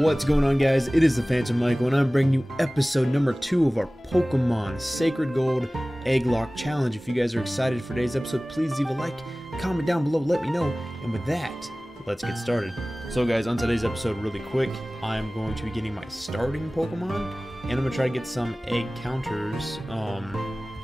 What's going on guys? It is the Phantom Michael and I'm bringing you episode number 2 of our Pokemon Sacred Gold Egglocke Challenge. If you guys are excited for today's episode, please leave a like, comment down below, let me know. And with that, let's get started. So guys, on today's episode really quick, I'm going to be getting my starting Pokemon and I'm going to try to get some egg counters um,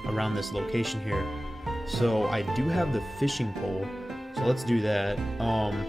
around this location here. So I do have the fishing pole, so let's do that. Um,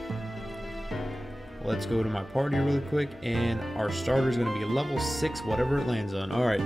Let's go to my party really quick, and our starter is going to be level 6, whatever it lands on. Alright,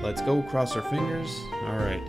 let's go, cross our fingers. Alright,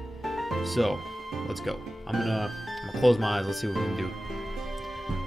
so, let's go. I'm going to close my eyes, let's see what we can do.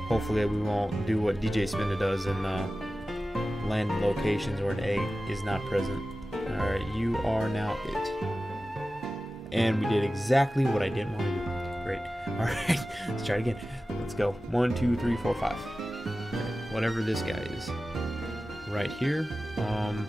Hopefully we won't do what DJ Spinda does and uh, land in locations where an egg is not present. Alright, you are now it. And we did exactly what I didn't want to do. Great. Alright, let's try it again. Let's go. One, two, three, four, five whatever this guy is. Right here, um,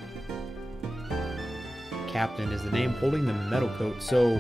Captain is the name holding the metal coat. So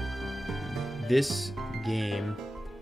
this game,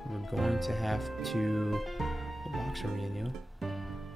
we're going to have to. What box are we in?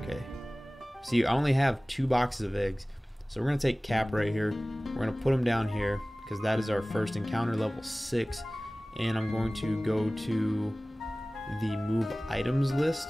Okay. See, I only have two boxes of eggs. So we're going to take Cap right here. We're going to put him down here because that is our first encounter, level 6. And I'm going to go to the move items list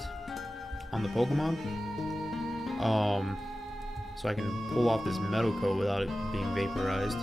on the Pokemon. Um, so I can pull off this metal coat without it being vaporized.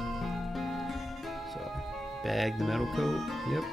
So, bag the metal coat. Yep.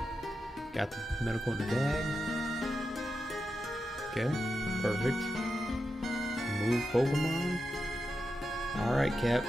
Got the metal coat in the bag. Okay, perfect. Move Pokemon. Alright, Cap.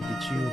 Get you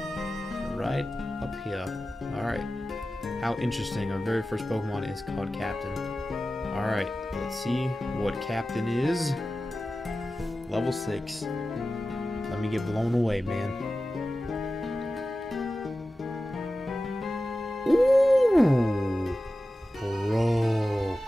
right up here. Alright. How interesting. Our very first Pokemon is called Captain. Alright, let's see what Captain is. Level 6. Let me get blown away, man. Ooh! Bro.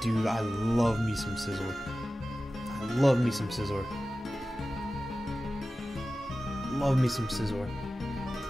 Dude, I love me some Scizor. I love me some Scizor. Love me some Scizor.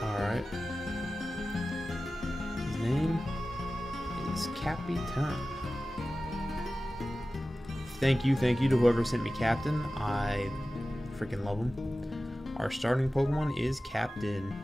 Alright. His name is Capitan thank you, thank you to whoever sent me Captain. I freaking love him. Our starting Pokemon is Captain.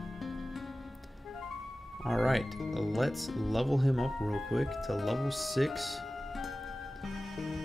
Alright, let's level him up real quick to level 6.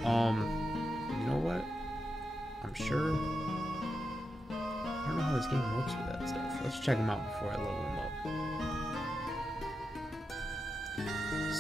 Um, you know what? I'm sure... I don't know how this game works with that stuff. Let's check him out before I level him up.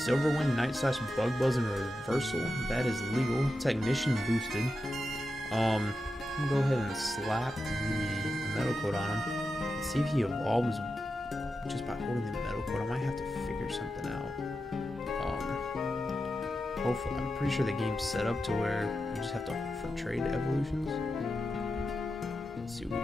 Silverwind, Night Slash, Bug Buzz, and Reversal. That is legal. Technician boosted. Um, I'm gonna go ahead and slap the metal coat on him. See if he evolves just by holding the metal coat. I might have to figure something out. Um, hopefully, I'm pretty sure the game's set up to where you just have to for trade evolutions. Let's see what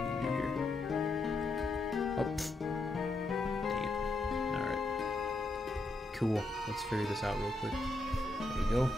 Cool. Let's figure this out real quick. There you go.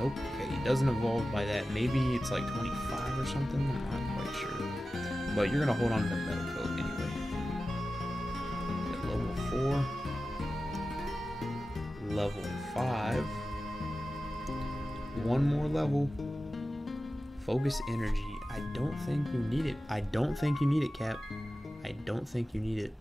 Nope. Okay, he doesn't evolve by that. Maybe it's like 25 or something. I'm not quite sure. But you're going to hold on to the metal coat anyway. At level 4. Level 5. One more level. Focus energy. I don't think you need it. I don't think you need it, Cap. I don't think you need it.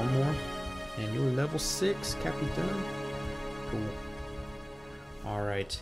One more. And you're level 6, Capitan. Cool. Alright.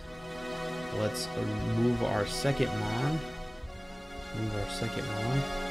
Let's move our second Mon. Move our second Mon.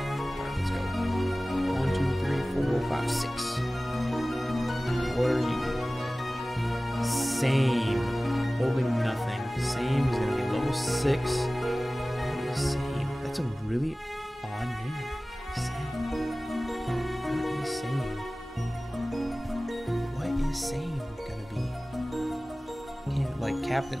Captain.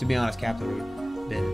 To be honest, Captain would have been.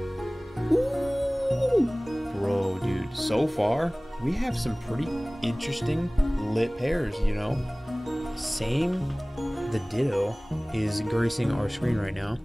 Ooh. Bro, dude. So far, we have some pretty interesting lit pairs. You know, same the Ditto is gracing our screen right now.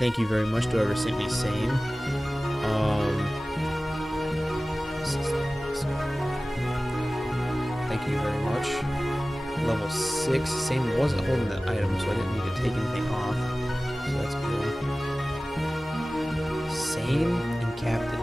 Thank you very much to whoever sent me same. Um, thank you very much. Level 6. Same wasn't holding that item, so I didn't need to take anything off. So that's. Same and Captain.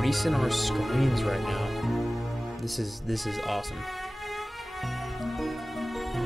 Recent our screens right now. This is this is awesome.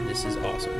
This is awesome.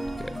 Okay.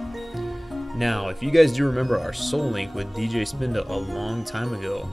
Now, if you guys do remember our Soul Link with DJ Spinda a long time ago,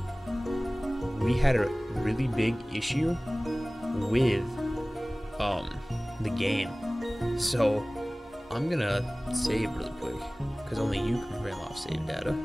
we had a really big issue with um the game. So I'm gonna save really quick because only you can bring off save data,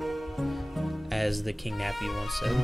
as the King Nappy once said.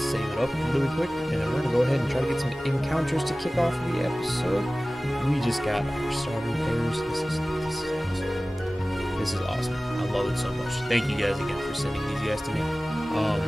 Save it up really quick, and then we're gonna go ahead and try to get some encounters to kick off the episode. We just got our starting pairs. This is this is awesome. This is awesome. I love it so much. Thank you guys again for sending these guys to me. Um,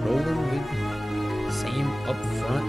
rolling with same up front.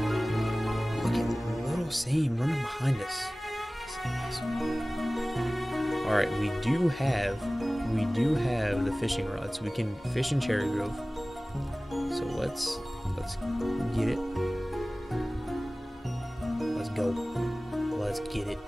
Look at little same running behind us. All right, we do have we do have the fishing rods. We can fish in Cherry Grove. So let's let's get it. Let's go. Let's get it.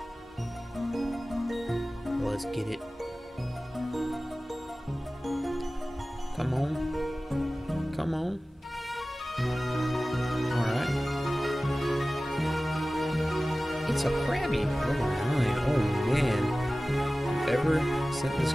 Let's get it.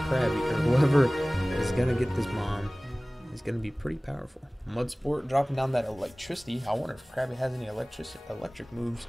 Crabby, or whoever is gonna get this mom, is gonna be pretty powerful. Mudsport dropping down that electricity. I wonder if Krabby has any electric electric moves.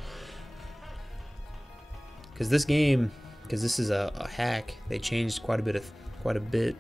Because this game, because this is a, a hack, they changed quite a bit of quite a bit.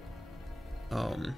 Um,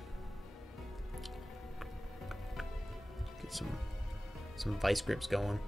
get some some vice grips going.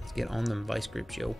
Let's get on them vice grips, yo.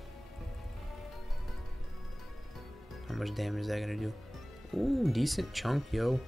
How much damage is that gonna do? Ooh, decent chunk, yo.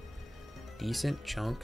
Decent chunk.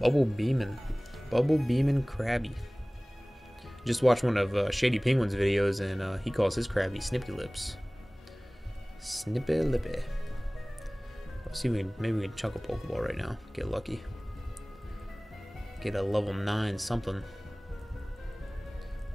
Bubble Beeman. Bubble Beeman Krabby. Just watched one of uh, Shady Penguin's videos and uh, he calls his Krabby Snippy Lips. Snippy Lippy. Let's see if we can, maybe we can chunk a Pokeball right now. Get lucky. Get a level 9 something.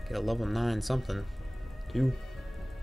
Get a level 9 something. Two,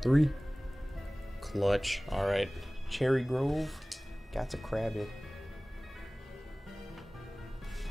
three. Clutch. Alright. Cherry Grove. Got to crab it.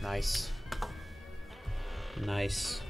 Nice. Nice.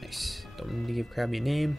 Nice. Don't need to give Krabby a name.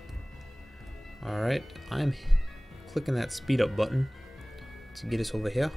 Alright. I'm clicking that speed up button to get us over here.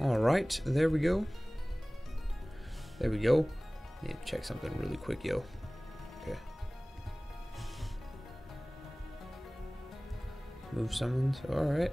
Alright. There we go. There we go. Need to check something really quick, yo. Move summons. Alright.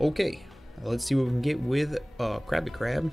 Okay. Let's see what we can get with uh, Krabby Crab.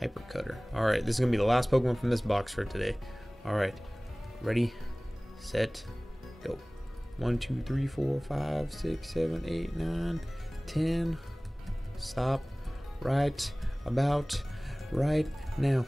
Hyper Cutter. Alright, this is going to be the last Pokemon from this box for today. Alright. Ready, set, go. 1, 2, 3, 4, 5, 6, 7, 8, 9, 10. Stop. Right about right now.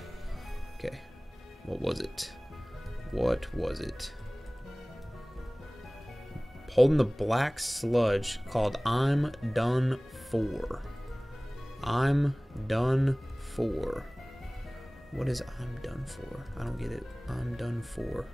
Okay. What was it? What was it? Holding the black sludge called I'm Done For. I'm Done For. What is I'm Done For? I don't get it. I'm Done For.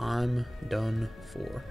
I'm Done For.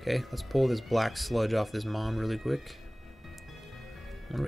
Okay, let's pull this black sludge off this mom really quick.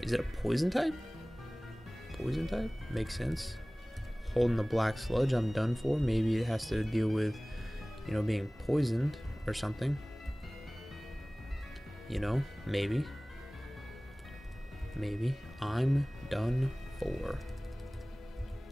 Is it a poison type? Poison type? Makes sense. Holding the black sludge, I'm done for. Maybe it has to deal with, you know, being poisoned or something. You know, maybe. Maybe. I'm done for.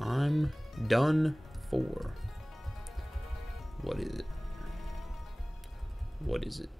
I'm done for. What is it? What is it?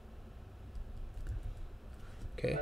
Okay.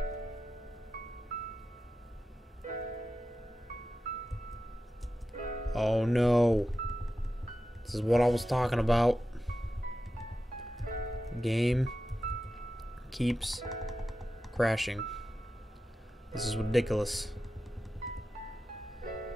Oh no. This is what I was talking about. Game keeps crashing. This is ridiculous.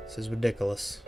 This is ridiculous.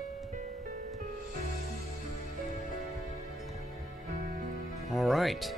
Alright.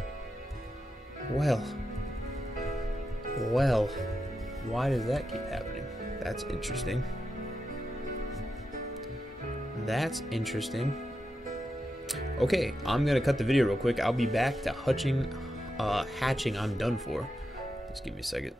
Well. Well. Why does that keep happening? That's interesting. That's interesting. Okay, I'm gonna cut the video real quick. I'll be back to hutching, uh, hatching. I'm done for. Just give me a second.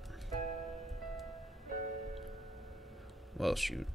Well, shoot.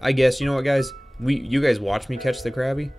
I guess you know what, guys. We you guys watch me catch the Krabby,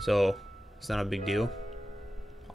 so it's not a big deal.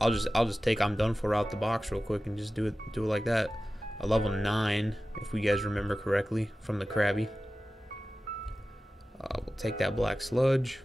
I'll just I'll just take I'm done for out the box real quick and just do it do it like that. A level nine, if we guys remember correctly, from the Krabby. Uh, we'll take that black sludge.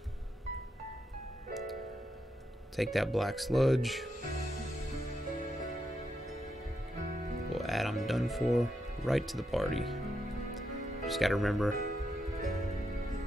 Take that black sludge. Add I'm done for right to the party. Just gotta remember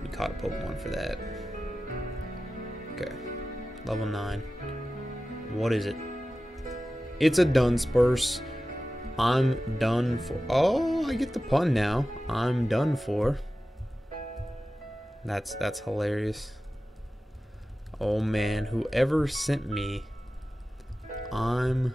we caught a Pokemon for that. Okay. Level 9. What is it? It's a Dunsparce. I'm done for. Oh, I get the pun now. I'm done for. That's that's hilarious. Oh man, whoever sent me I'm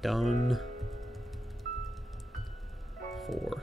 done for.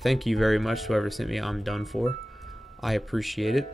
Thank you very much to whoever sent me I'm done for. I appreciate it.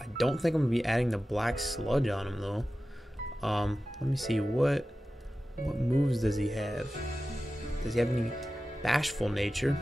I don't think I'm going to be adding the black sludge on him though. Um, let me see what what moves does he have? Does he have any bashful nature?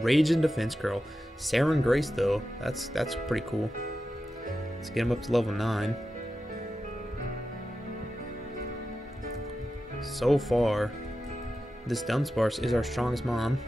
Rage and defense curl. Serene Grace though, that's that's pretty cool. Let's get him up to level 9. So far, this Dunsparce is our strongest mom.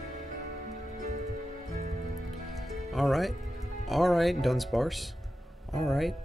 Alright. Alright, Dunsparce. Alright.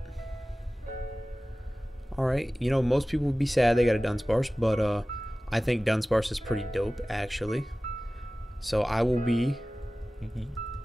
Alright, you know, most people would be sad they got a Dunsparce, but uh, I think Dunsparce is pretty dope, actually. So I will be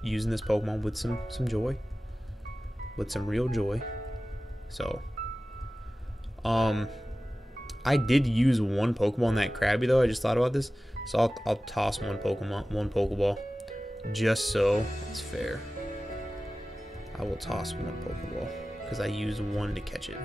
using this Pokemon with some, some joy. With some real joy. So, um, I did use one Pokemon that Krabby, though. I just thought about this. So I'll, I'll toss one Pokemon, one Pokeball. Just so it's fair. I will toss one Pokeball because I used one to catch it.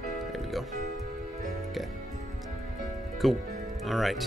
There we go. Okay. Cool. All right.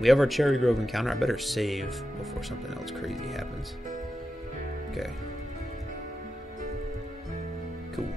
We have our Cherry Grove encounter. I better save before something else crazy happens. Okay. Cool.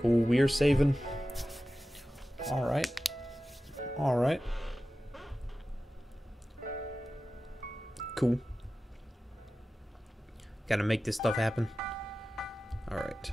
Cool. We are saving. All right. All right. Cool. Gotta make this stuff happen. Alright.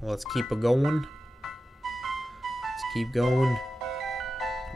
Well, let's keep it going. Let's keep going.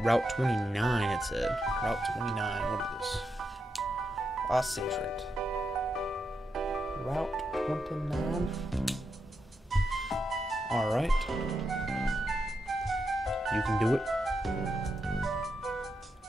Route 29, it said. Route 29, what is this? Ah, secret. Route 29. Alright. You can do it.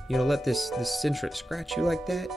You know, let this, this Sentret scratch you like that?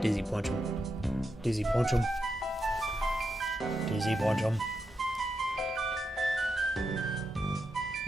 Dizzy punch him. Dizzy punch him. Dizzy punch him.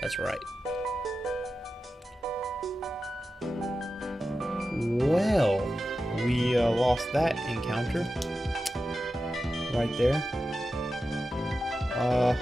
That's right. Well, we uh, lost that encounter. Right there. Uh,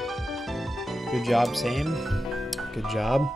good job, Sam. Good job.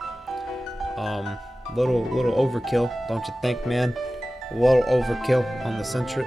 Um, little little overkill, don't you think, man? A little overkill on the Sentret.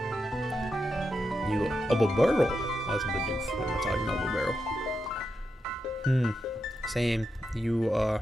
You a barrel? That's Bidoof. I'm not talking about barrel. Hmm. Same. You uh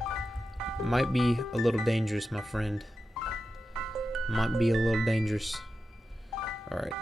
might be a little dangerous, my friend. Might be a little dangerous. Alright.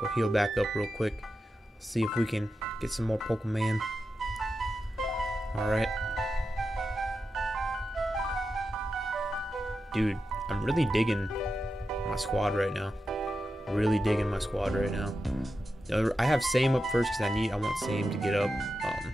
Go heal back up real quick. See if we can get some more Pokemon. Alright. Dude, I'm really digging my squad right now. Really digging my squad right now. I have Sam up first because I need I want Sam to get up um,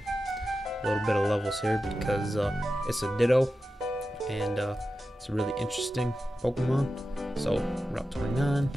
a little bit of levels here because uh, it's a Ditto and uh, it's a really interesting Pokemon. So Route 29.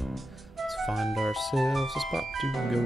Let's find ourselves a spot to go.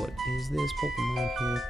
What is this Pokemon here?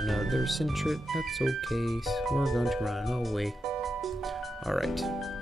Another Sentret. That's okay. So we're going to run away. All right.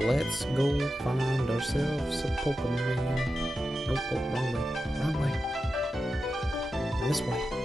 Let's go find ourselves a Pokemon. Nope, wrong way, wrong way. This way.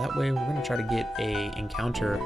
That way, we're gonna try to get a encounter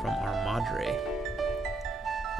from our Madre.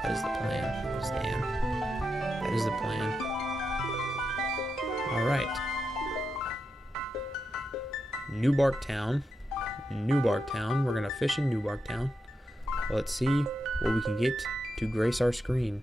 That is the plan, Stan. That is the plan. All right. New Bark Town. New Bark Town. We're gonna fish in New Bark Town. Let's see what we can get to grace our screen.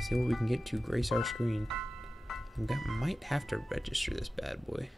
See what we can get to grace our screen. I might have to register this bad boy.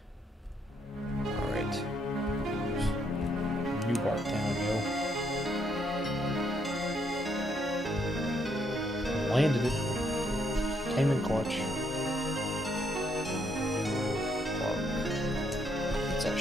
Alright. New Bark Town, yo. Landed it. Came in clutch. It's a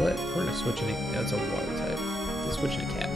what? We're gonna switch in a, that's a water type. Let's switch in a cat.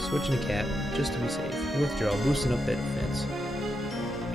Switching a Cap, just to be safe. Withdraw, boosting up that defense.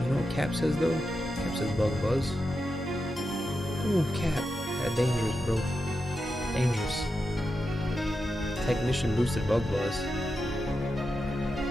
You know what Cap says though? Cap says Bug Buzz. Ooh, Cap. Yeah, dangerous, bro. Dangerous. Technician boosted Bug Buzz.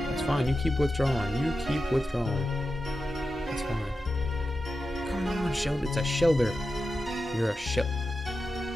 That's fine, you keep withdrawing. You keep withdrawing. That's fine. Come on, Shellder. It's a Shellder. You're a shell.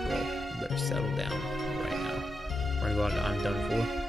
Bro, better settle down right now. We're gonna go on to I'm done for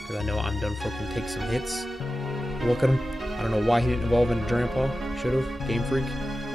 because I know I'm done for can take some hits. Look at him. I don't know why he didn't evolve into Dragapult. Should have. Game Freak.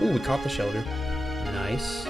Ooh, we caught the Shellder. Nice.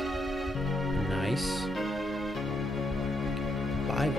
Nice. Bye,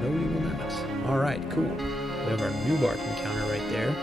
No, we will not. Alright, cool. We have our new bark encounter right there.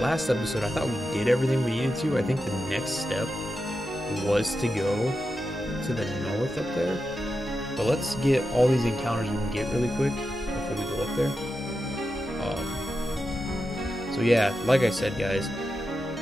Last episode, I thought we did everything we needed to. I think the next step was to go to the north up there. But let's get all these encounters we can get really quick before we go up there. Um, so yeah, like I said, guys,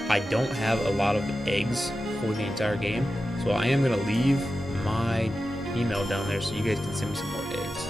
I don't have a lot of eggs for the entire game. So I am going to leave my email down there so you guys can send me some more eggs.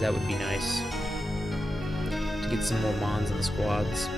That would be nice. To get some more Mons the squads.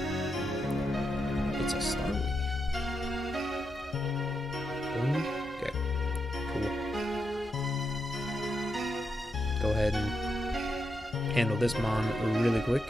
Handle this mon really quick.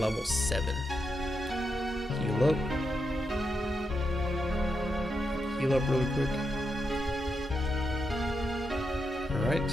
Level 7. Heal up. Heal up really quick. Alright.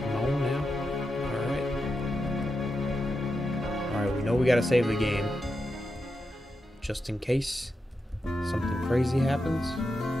Come on now. Alright. Alright, we know we gotta save the game. Just in case something crazy happens.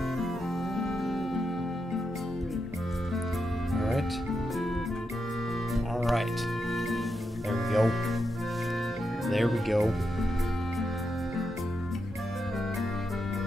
Alright. There we go. There we go.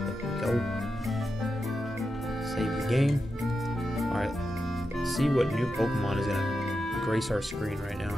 There we go. Save the game. Alright. See what new Pokemon is gonna grace our screen right now.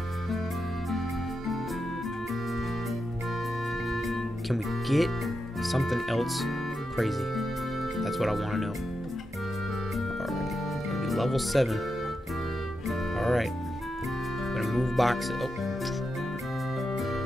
Can we get something else crazy? That's what I want to know. Alright. Level 7. Alright. I'm gonna move boxes. Oh.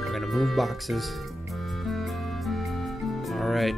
We're gonna move boxes. Alright.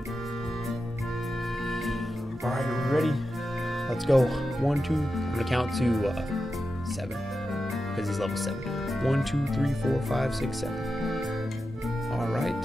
Alright, we're we ready? Let's go. One, two. I'm gonna count to uh, seven. Because he's level seven. One, two, three, four, five, six, seven. Alright.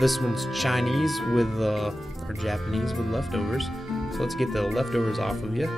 This one's Chinese with uh, or Japanese with leftovers. So let's get the leftovers off of you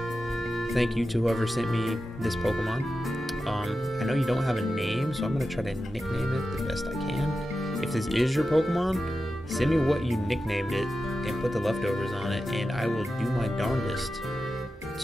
thank you to whoever sent me this Pokemon. Um, I know you don't have a name, so I'm going to try to nickname it the best I can. If this is your Pokemon, send me what you nicknamed it and put the leftovers on it, and I will do my darndest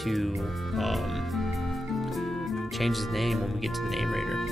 to um, change his name when we get to the Name Rater.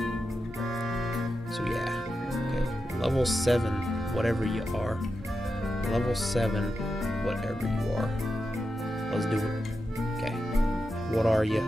So yeah, okay, level 7, whatever you are. Level 7, whatever you are. Let's do it. Okay, what are you?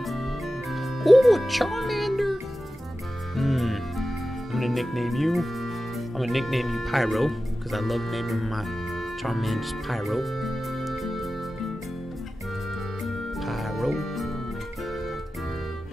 Oh, Charmander! Hmm. I'm gonna nickname you. I'm gonna nickname you Pyro, because I love naming my Charmander Pyro. Pyro.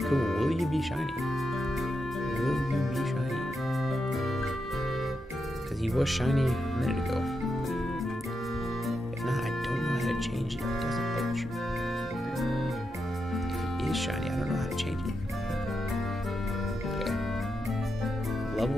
Cool. Will you be shiny? Will you be shiny? Because he was shiny a minute ago.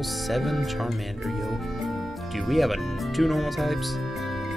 7 Charmander, yo. Dude, we have a two normal types,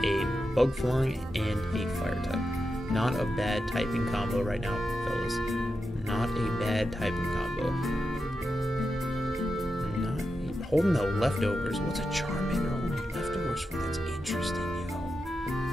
a bug flying, and a fire type. Not a bad typing combo right now, fellas. Not a bad typing combo. Not holding the leftovers. What's a Charmander holding leftovers for? That's interesting, yo.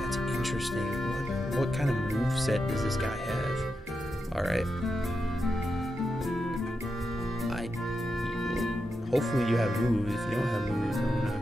That's interesting. What what kind of move set does this guy have? Alright. Hopefully you have moves. If you don't have moves, I'm gonna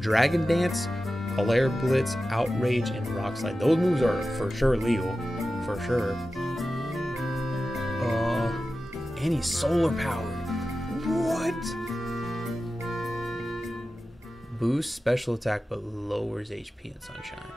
Dragon Dance, Flare Blitz, Outrage, and Rock Slide. Those moves are for sure legal. For sure. Uh, he's solar powered. What? Boosts special attack but lowers HP in Sunshine.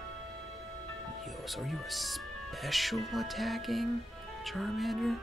Yo, so are you a special attacking Charmander?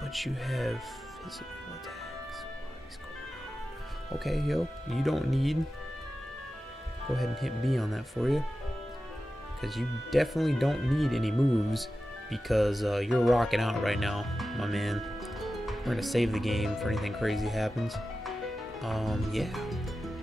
But you have physical attacks. What is going on? Okay, yo, you don't need go ahead and hit B on that for you. Because you definitely don't need any moves because uh, you're rocking out right now, my man. We're going to save the game for anything crazy happens. Um, yeah.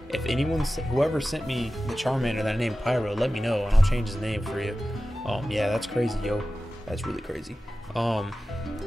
If anyone, whoever sent me the Charmander that I named Pyro, let me know and I'll change his name for you. Um, yeah, that's crazy, yo. That's really crazy. Um,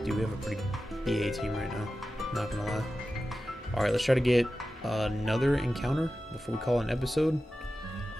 dude, we have a pretty BA team right now. Not gonna lie. Alright, let's try to get another encounter before we call an episode.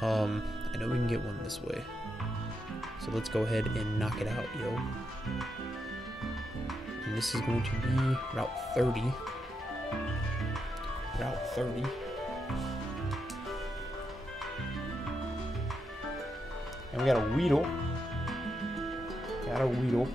Um, I know we can get one this way. So let's go ahead and knock it out, yo. And this is going to be Route 30. Route 30. And we got a Weedle. Got a Weedle.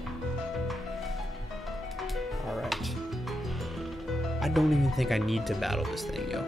I don't even think I need to battle this thing, yo.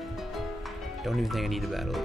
Don't even think I need to battle it.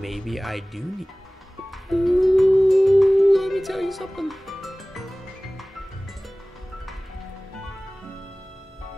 Maybe I do need... Ooh, let me tell you something.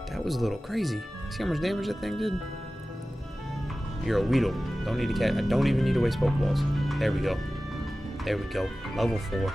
That was a little crazy. See how much damage that thing did? You're a Weedle. Don't need to catch. I don't even need to waste Pokeballs. There we go. There we go. Level 4.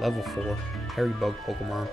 Level 4. Hairy Bug Pokemon.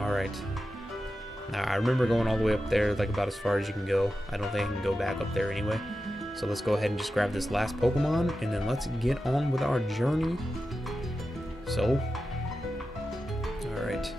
Alright. Now, I remember going all the way up there, like about as far as you can go. I don't think I can go back up there anyway. So let's go ahead and just grab this last Pokemon, and then let's get on with our journey. So, alright.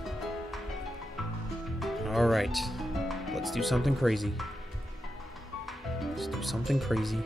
Alright. Let's do something crazy. Let's do something crazy.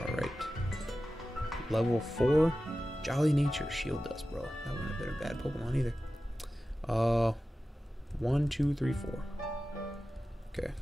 Alright. Level 4. Jolly Nature Shield Dust, bro. That wouldn't have been a bad Pokemon either. Uh, one, two, three, four. Okay.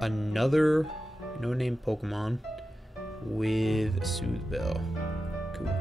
Another no-name Pokemon with Soothe Bell. Cool.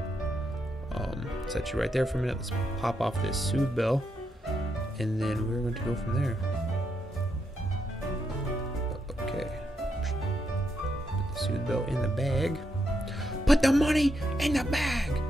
Um, set you right there for a minute. Let's pop off this Soothe Bell. And then we're going to go from there. Okay. Put the Soothe Bell in the bag. Put the money in the bag!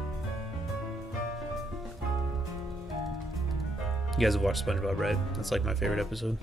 You guys have watched SpongeBob, right? That's like my favorite episode.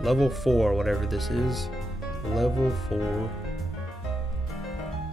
Level 4, whatever this is. Level 4.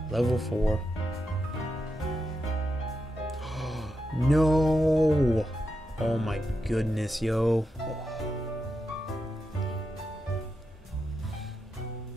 Level 4. no! Oh my goodness, yo.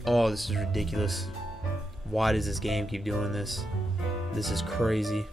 Oh, this is ridiculous. Why does this game keep doing this? This is crazy.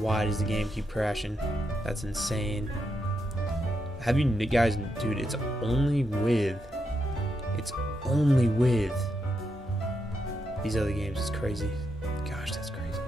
Why does the game keep crashing? That's insane. Have you guys, dude, it's only with, it's only with these other games. It's crazy. Gosh, that's crazy.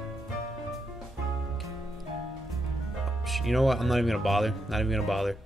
You know what? I'm not even gonna bother. Not even gonna bother.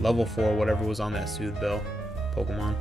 Level 4, whatever was on that Soothe Bell Pokemon.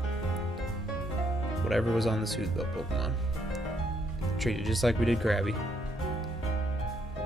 Whatever was on the Soothe Bell Pokemon. Treat it just like we did Krabby.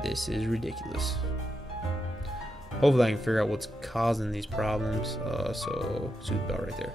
This is ridiculous. Hopefully I can figure out what's causing these problems. Uh, so, soothe Bell right there.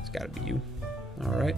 It's gotta be you. Alright.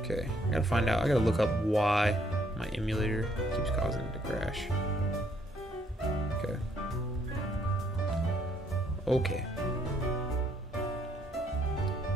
Okay, I gotta find out. I gotta look up why my emulator keeps causing it to crash. Okay. Okay.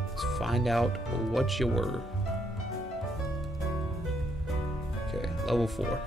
Let's find out what you were. Level four.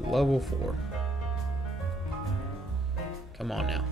Level four. Come on now.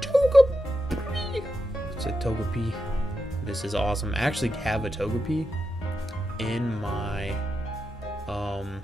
Togepi! It's a Togepi. This is awesome. I actually have a Togepi in my um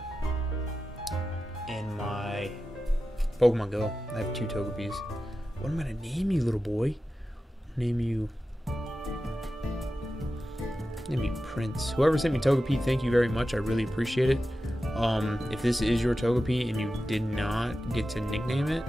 in my Pokemon Go. I have two Togepis. What am I gonna name you, little boy? Name you Name me Prince. Whoever sent me Togepi, thank you very much. I really appreciate it. Um, if this is your Togepi and you did not get to nickname it,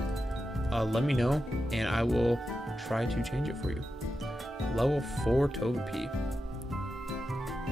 uh, let me know and I will try to change it for you. Level 4 Togepi.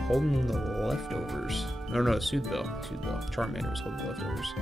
Holding the leftovers. No, no, Soothe Bell. Soothbell. Charmander was holding the leftovers.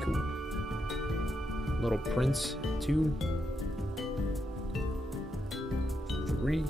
Cool. Little Prince. Two. Three.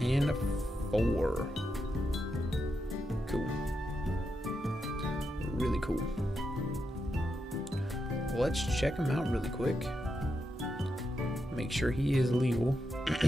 And four. Cool. Really cool. Let's check him out really quick. Make sure he is legal.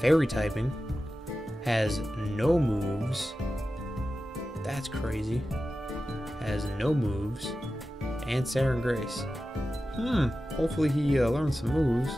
Fairy typing has no moves. That's crazy. Has no moves. And Serene Grace. Hmm. Hopefully he uh, learns some moves.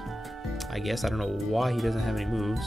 I guess. I don't know why he doesn't have any moves.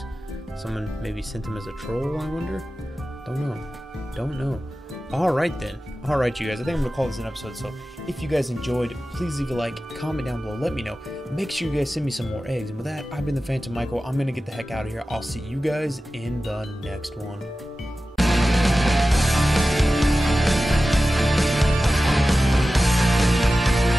Someone maybe sent him as a troll, I wonder? Don't know. Don't know. Alright then. Alright, you guys. I think I'm going to call this an episode. So if you guys enjoyed, please leave a like, comment down below, let me know. Make sure you guys send me some more eggs. And with that, I've been the Phantom Michael. I'm going to get the heck out of here. I'll see you guys in the next one.